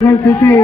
City.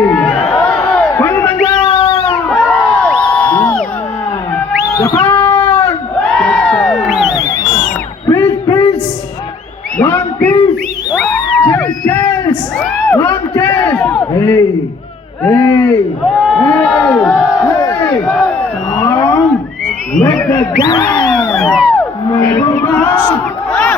Kuala Tanjung. Japan. Peace, peace. Long Hey, hey, hey, hey. Let's the gang.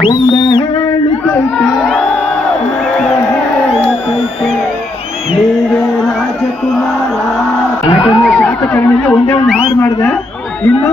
ಮುಂದೆ ಹೇಳುತ್ತೈತೆ ಮತ್ತೆ ಹೇಳುತ್ತೈತೆ ನೀವೇ ರಾಜಕುಮಾರ ಯಾಕಂದ್ರೆ ಶಾತಕರ್ಣಿಗೆ ಒಂದೇ ಒಂದು ಹಾಡು ಮಾಡಿದೆ. ಇನ್ನು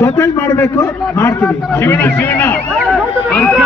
ಜೊತೆಲಿ ಮಾಡಬೇಕು ಮಾಡ್ತೀವಿ. ಶಿವಣ್ಣ ಬರ್ಕ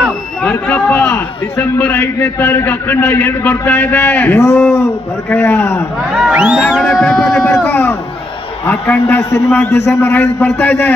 ಬರ್ಕಪ್ಪ ಡಿಸೆಂಬರ್ ಐದನೇ ತಾರೀಕು ಅಖಂಡ ಏನು ಬರ್ತಾ ಇದೆ? ಬರ್ಕಯ್ಯ. ಅಖಂಡ ಸಿನಿಮಾ ಡಿಸೆಂಬರ್ ಐದು ಬರ್ತಾ ಇದೆ.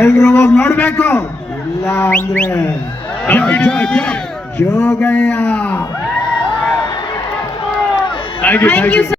ಎಲ್ರು ಹೋಗಿ ನೋಡ್ಬೇಕು. ಇಲ್ಲ ಅಂದ್ರೆ ಜೋ-